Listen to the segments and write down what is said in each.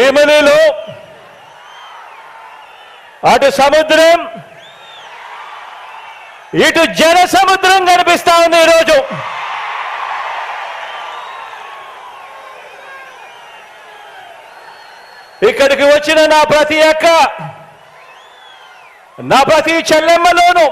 భీమిలిలో. అటు సముద్రం ఇటు జన సముద్రం కనిపిస్తా ఉంది ఈరోజు. ఇక్కడికి వచ్చిన నా ప్రతి అక్క నా ప్రతి చెల్లెమ్మలోను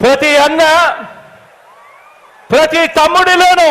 ప్రతి అన్న ప్రతి తమ్ముడిలోను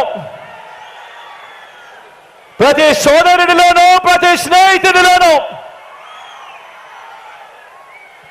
ప్రతి సోదరుడిలోను ప్రతి స్నేహితుడిలోను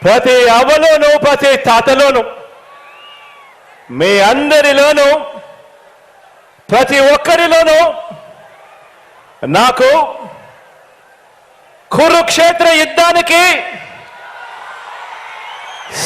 ప్రతి అవ్వలోను ప్రతి తాతలోను మీ అందరిలోనూ ప్రతి ఒక్కరిలోనూ నాకు కురుక్షేత్ర యుద్ధానికి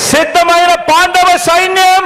సిద్ధమైన పాండవ సైన్యం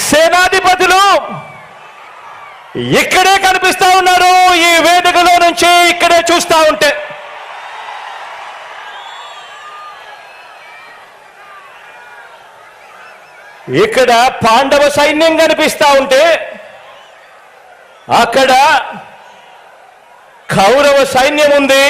సేనాధిపతులు ఇక్కడే కనిపిస్తా ఉన్నారు ఈ వేదికలో నుంచి ఇక్కడే చూస్తా ఉంటే. ఇక్కడ పాండవ సైన్యం కనిపిస్తా ఉంటే అక్కడ కౌరవ సైన్యం ఉంది.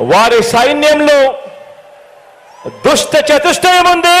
వారి సైన్యంలో దుష్ట చతుష్టయం ఉంది.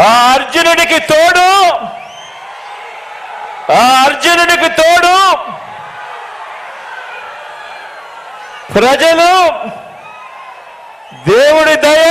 ఆ అర్జునుడికి తోడు. ఆ అర్జునుడికి తోడు. ప్రజలు దేవుడి దయ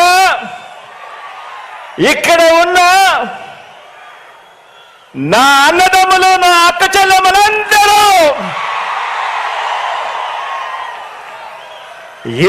ఇక్కడ ఉన్న నా అన్నదమ్ములు నా అక్క చెల్లెమ్మలందరూ.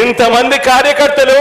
ఇంతమంది కార్యకర్తలు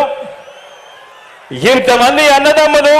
ఇంతమంది అన్నదమ్ములు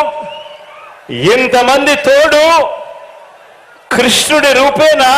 ఇంతమంది తోడు కృష్ణుడి రూపేనా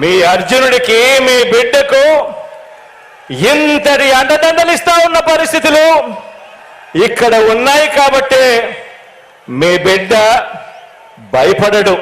మీ అర్జునుడికి మీ బిడ్డకు ఇంతటి అండదండలిస్తా ఉన్న పరిస్థితులు ఇక్కడ ఉన్నాయి కాబట్టి మీ బిడ్డ భయపడడు.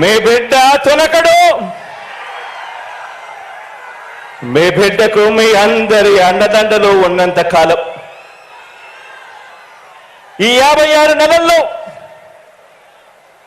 మీ బిడ్డ తొలకడు. మీ బిడ్డకు మీ అందరి అండదండలు ఉన్నంత కాలం. ఈ యాభై ఆరు నెలల్లో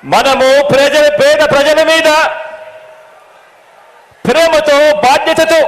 మనము ప్రజల పేద ప్రజల మీద ప్రేమతో బాధ్యతతో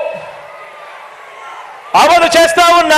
అమలు చేస్తా ఉన్న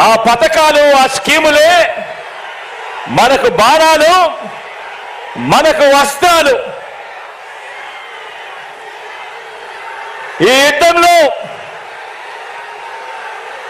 ఆ పథకాలు ఆ స్కీములే మనకు బాణాలు మనకు వస్త్రాలు. ఈ యుద్ధంలో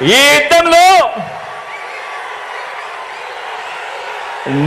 ఈ యుద్ధంలో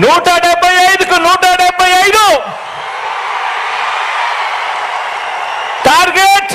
నూట డెబ్బై ఐదుకు నూట డెబ్బై ఐదు. టార్గెట్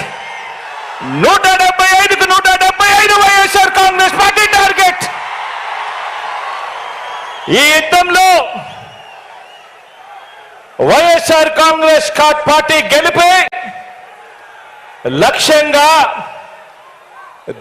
నూట డెబ్బై ఐదుకు నూట డెబ్బై ఐదు వైఎస్ఆర్ కాంగ్రెస్ పార్టీ టార్గెట్. ఈ యుద్ధంలో వైఎస్ఆర్ కాంగ్రెస్ పార్టీ గెలిపే లక్ష్యంగా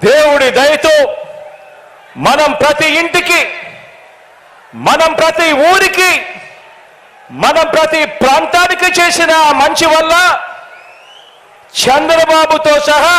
దేవుడి దయతో మనం ప్రతి ఇంటికి మనం ప్రతి ఊరికి మనం ప్రతి ప్రాంతానికి చేసిన మంచి వల్ల చంద్రబాబుతో సహా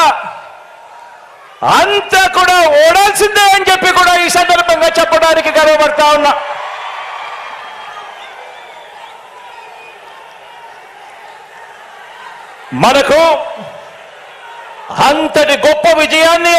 అంతా కూడా ఓడాల్సిందే అని చెప్పి కూడా ఈ సందర్భంగా చెప్పడానికి గర్వపడతా ఉన్నా. మనకు అంతటి గొప్ప విజయాన్ని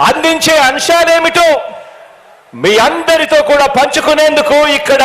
అందించే అంశాలేమిటో మీ అందరితో కూడా పంచుకునేందుకు ఇక్కడ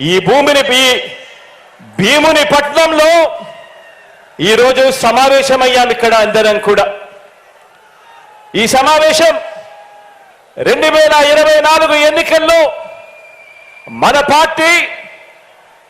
ఈ భూమిని భీముని పట్నంలో ఈరోజు సమావేశమయ్యాం ఇక్కడ అందరం కూడా. ఈ సమావేశం రెండు వేల ఇరవై నాలుగు ఎన్నికల్లో మన పార్టీ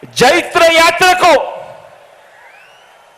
జైత్ర యాత్రకు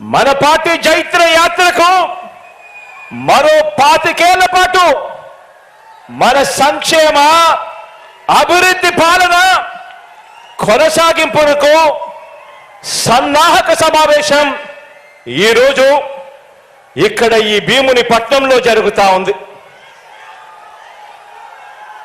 మన పార్టీ జైత్ర యాత్రకు మరో పాతికేళ్ళ పాటు మన సంక్షేమ అభివృద్ధి పాలన కొనసాగింపునకు సన్నాహక సమావేశం ఈరోజు ఇక్కడ ఈ భీముని పట్నంలో జరుగుతా ఉంది.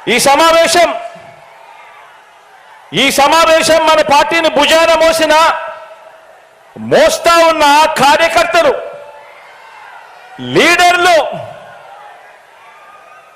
ఈ సమావేశం ఈ సమావేశం మన పార్టీని భుజాన మోసిన మోస్తా ఉన్న కార్యకర్తలు లీడర్లు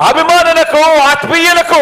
అభిమానులకు ఆత్మీయులకు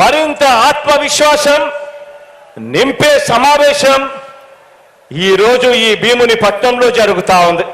మరింత ఆత్మవిశ్వాసం నింపే సమావేశం ఈరోజు ఈ భీముని పట్నంలో జరుగుతా ఉంది.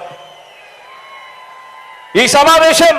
ఈ సమావేశం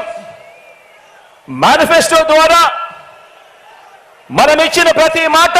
మేనిఫెస్టో ద్వారా మనం ఇచ్చిన ప్రతి మాట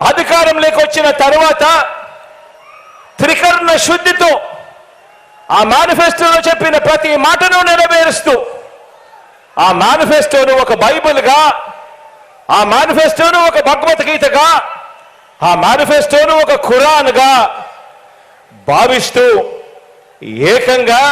అధికారంలోకి వచ్చిన తర్వాత త్రికరణ శుద్ధితో ఆ మేనిఫెస్టోలో చెప్పిన ప్రతి మాటను నెరవేరుస్తూ ఆ మేనిఫెస్టోను ఒక బైబిల్గా ఆ మేనిఫెస్టోను ఒక భగవద్గీతగా ఆ మేనిఫెస్టోను ఒక ఖురాన్గా భావిస్తూ ఏకంగా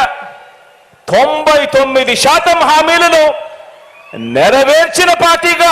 తొంభై తొమ్మిది శాతం హామీలను నెరవేర్చిన పార్టీగా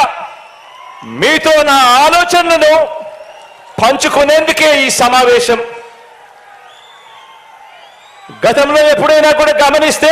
మీతో నా ఆలోచనలను పంచుకునేందుకే ఈ సమావేశం. గతంలో ఎప్పుడైనా కూడా గమనిస్తే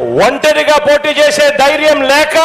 ఒంటరిగా పోటీ చేసే ధైర్యం లేక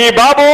ఈ బాబు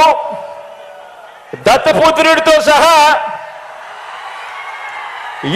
దత్తపుత్రుడితో సహా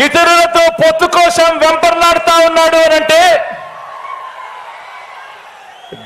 ఇతరులతో పొత్తు కోసం వెంపర్లాడుతా ఉన్నాడు అని అంటే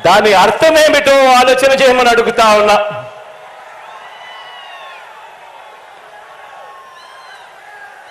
దాని అర్థం ఏమిటో ఆలోచన చేయమని అడుగుతా ఉన్నా.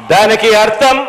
దానికి అర్థం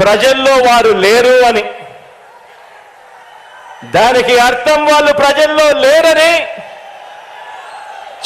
ప్రజల్లో వారు లేరు అని. దానికి అర్థం వాళ్ళు ప్రజల్లో లేరని.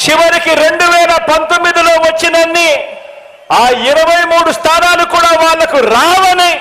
చివరికి రెండు వేల పంతొమ్మిదిలో వచ్చినన్ని ఆ ఇరవై మూడు స్థానాలు కూడా వాళ్ళకు రావని.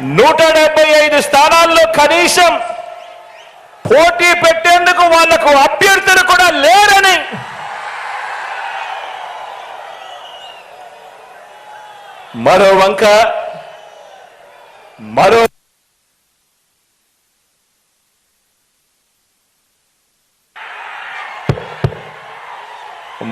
నూట డెబ్బై ఐదు స్థానాల్లో కనీసం పోటీ పెట్టేందుకు వాళ్ళకు అభ్యర్థులు కూడా లేరని. మరో వంక మరో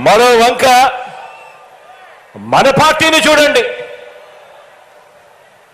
మరో వంక మన పార్టీని చూడండి.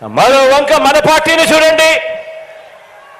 మరో వంక మన పార్టీని చూడండి.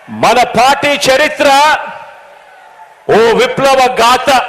మన పార్టీ చరిత్ర ఓ విప్లవ గాథ.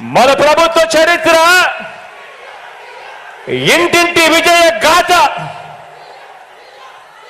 మన ప్రభుత్వ చరిత్ర ఇంటింటి విజయ గాథ.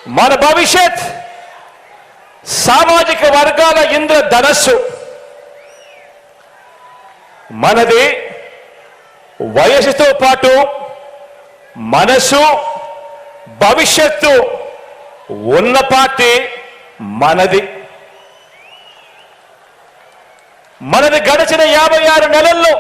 మన భవిష్యత్ సామాజిక వర్గాల ఇంద్ర ధనస్సు. మనది వయసుతో పాటు మనసు భవిష్యత్తు. ఉన్న పార్టీ మనది. మనది గడిచిన యాభై ఆరు నెలల్లో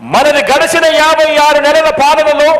మనది గడిచిన యాభై ఆరు నెలల పాలనలో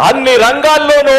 అన్ని రంగాల్లోనూ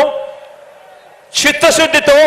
చిత్తశుద్ధితో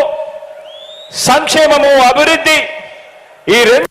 సంక్షేమము అభివృద్ధి ఈ రెండు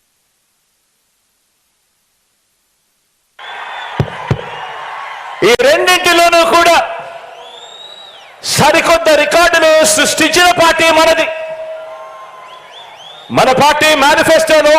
ఈ రెండింటిలోనూ కూడా సరికొత్త రికార్డులు సృష్టించిన పార్టీ మనది. మన పార్టీ మేనిఫెస్టోలో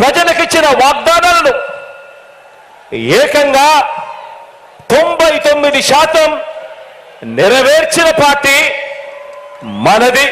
ప్రజలకిచ్చిన వాగ్దానాలను ఏకంగా తొంభై తొమ్మిది శాతం నెరవేర్చిన పార్టీ మనది.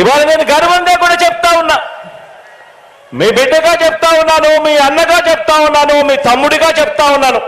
ఇవాళ నేను గర్వంగా కూడా చెప్తా ఉన్నా మీ బిడ్డగా చెప్తా ఉన్నాను మీ అన్నగా చెప్తా ఉన్నాను మీ తమ్ముడిగా చెప్తా ఉన్నాను.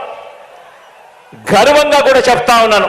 గర్వంగా కూడా చెప్తా ఉన్నాను.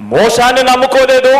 మోసాన్ని నమ్ముకోలేదు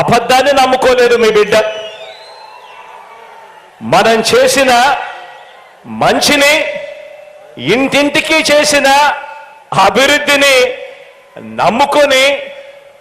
అబద్ధాన్ని నమ్ముకోలేదు మీ బిడ్డ. మనం చేసిన మంచిని ఇంటింటికి చేసిన అభివృద్ధిని నమ్ముకొని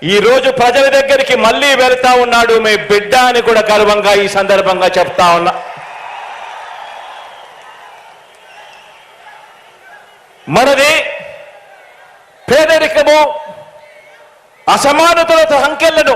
ఈ రోజు ప్రజల దగ్గరికి మళ్ళీ వెళ్తా ఉన్నాడు మీ బిడ్డ అని కూడా గర్వంగా ఈ సందర్భంగా చెప్తా ఉన్నా. మనది పేదరికము అసమానతల సంఖ్యలను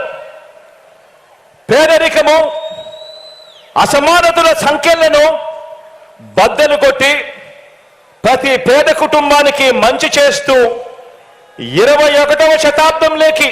పేదరికము అసమానతల సంఖ్యలను బద్దలు కొట్టి ప్రతి పేద కుటుంబానికి మంచి చేస్తూ ఇరవై ఒకటవ శతాబ్దంలోకి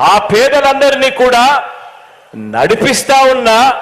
ఆ పేదలందరినీ కూడా నడిపిస్తా ఉన్న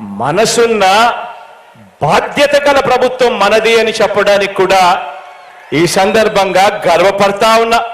మనసున్న బాధ్యత గల ప్రభుత్వం మనది అని చెప్పడానికి కూడా ఈ సందర్భంగా గర్వపడతా ఉన్నా.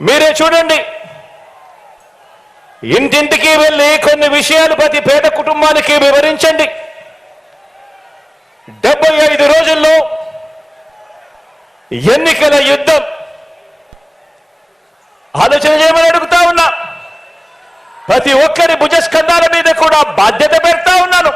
మీరే చూడండి. ఇంటింటికి వెళ్ళి కొన్ని విషయాలు ప్రతి పేద కుటుంబానికి వివరించండి. డెబ్బై ఐదు రోజుల్లో ఎన్నికల యుద్ధం ఆలోచన చేయమని అడుగుతా ఉన్నా. ప్రతి ఒక్కరి భుజస్కంధాల మీద కూడా బాధ్యత పెడతా ఉన్నాను.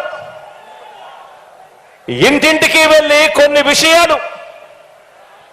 ఇంటింటికి వెళ్ళి కొన్ని విషయాలు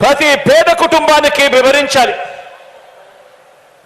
ప్రతి పేద కుటుంబానికి వివరించాలి.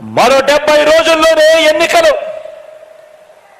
మరో డెబ్బై రోజుల్లోనే ఎన్నికలు.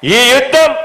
ఈ యుద్ధం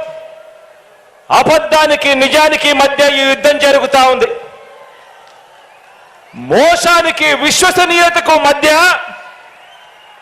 అబద్ధానికి నిజానికి మధ్య ఈ యుద్ధం జరుగుతా ఉంది. మోసానికి విశ్వసనీయతకు మధ్య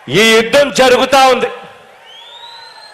ఈ యుద్ధం జరుగుతూ ఉంది.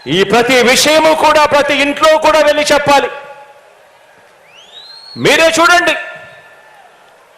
ఈ ప్రతి విషయము కూడా ప్రతి ఇంట్లో కూడా వెళ్ళి చెప్పాలి. మీరే చూడండి.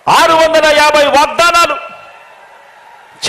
ఆరు వందల యాభై వాగ్దానాలు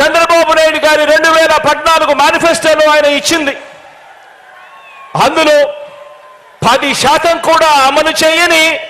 చంద్రబాబు నాయుడు గారి రెండు వేల పద్నాలుగు మేనిఫెస్టోలో ఆయన ఇచ్చింది. అందులో పది శాతం కూడా అమలు చేయని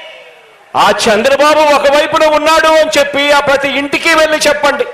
ఆ చంద్రబాబు ఒకవైపున ఉన్నాడు అని చెప్పి ఆ ప్రతి ఇంటికి వెళ్ళి చెప్పండి.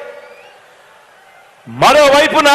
మరోవైపున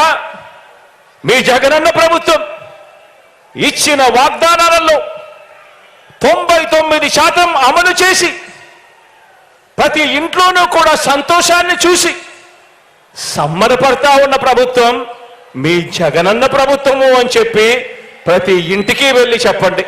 మీ జగనన్న ప్రభుత్వం ఇచ్చిన వాగ్దానాలలో తొంభై తొమ్మిది శాతం అమలు చేసి ప్రతి ఇంట్లోనూ కూడా సంతోషాన్ని చూసి సమ్మరపడతా ఉన్న ప్రభుత్వం మీ జగనన్న ప్రభుత్వము అని చెప్పి ప్రతి ఇంటికి వెళ్ళి చెప్పండి.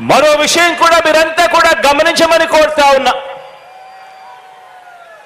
మరో విషయం కూడా మీరంతా కూడా గమనించమని కోరుతా ఉన్నా.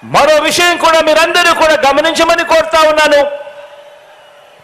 మరో విషయం కూడా మీరందరూ కూడా గమనించమని కోరుతా ఉన్నాను.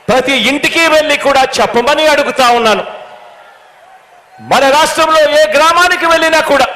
ప్రతి ఇంటికి వెళ్ళి కూడా చెప్పమని అడుగుతా ఉన్నాను. మన రాష్ట్రంలో ఏ గ్రామానికి వెళ్ళినా కూడా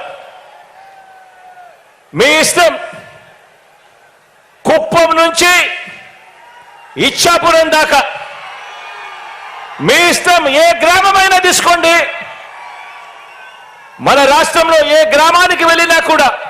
మీ ఇష్టం కుప్పం నుంచి ఇచ్చాపురం దాకా మీ ఇష్టం ఏ గ్రామమైనా తీసుకోండి. మన రాష్ట్రంలో ఏ గ్రామానికి వెళ్ళినా కూడా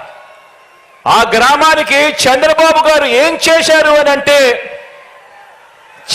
ఆ గ్రామానికి చంద్రబాబు గారు ఏం చేశారు అని అంటే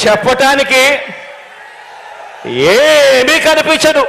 చెప్పటానికి ఏమీ కనిపించదు.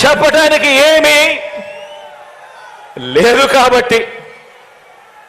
చెప్పటానికి ఏమీ లేదు కాబట్టి.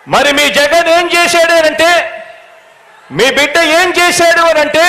మరి మీ జగన్ ఏం చేశాడు అంటే మీ బిడ్డ ఏం చేశాడు అని అంటే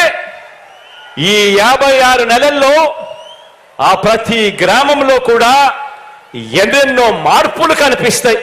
ఈ యాభై ఆరు నెలల్లో ఆ ప్రతి గ్రామంలో కూడా ఎన్నెన్నో మార్పులు కనిపిస్తాయి.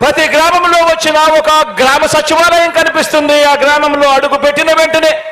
ప్రతి గ్రామంలో వచ్చిన ఒక గ్రామ సచివాలయం కనిపిస్తుంది. ఆ గ్రామంలో అడుగు పెట్టిన వెంటనే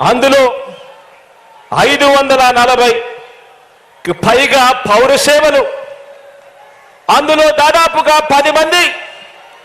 అందులో ఐదు వందల నలభై పైగా పౌర సేవలు. అందులో దాదాపుగా పది మంది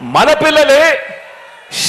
మన పిల్లలే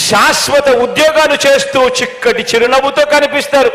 శాశ్వత ఉద్యోగాలు చేస్తూ చిక్కటి చిరునవ్వుతో కనిపిస్తారు.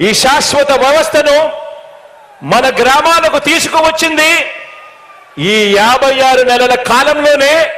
ఈ శాశ్వత వ్యవస్థను మన గ్రామాలకు తీసుకువచ్చింది ఈ యాభై ఆరు నెలల కాలంలోనే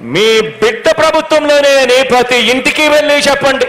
మీ బిడ్డ ప్రభుత్వంలోనే అని ప్రతి ఇంటికి వెళ్ళి చెప్పండి.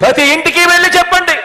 ప్రతి ఇంటికి వెళ్ళి చెప్పండి.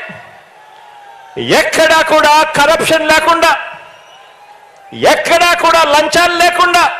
ఎక్కడా కూడా కరప్షన్ లేకుండా ఎక్కడా కూడా లంచాలు లేకుండా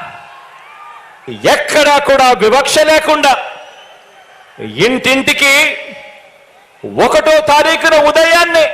ఎక్కడా కూడా వివక్ష లేకుండా ఇంటింటికి ఒకటో తారీఖున ఉదయాన్నే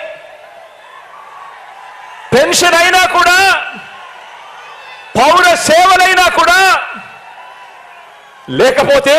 పెన్షన్ అయినా కూడా పౌర సేవలైనా కూడా లేకపోతే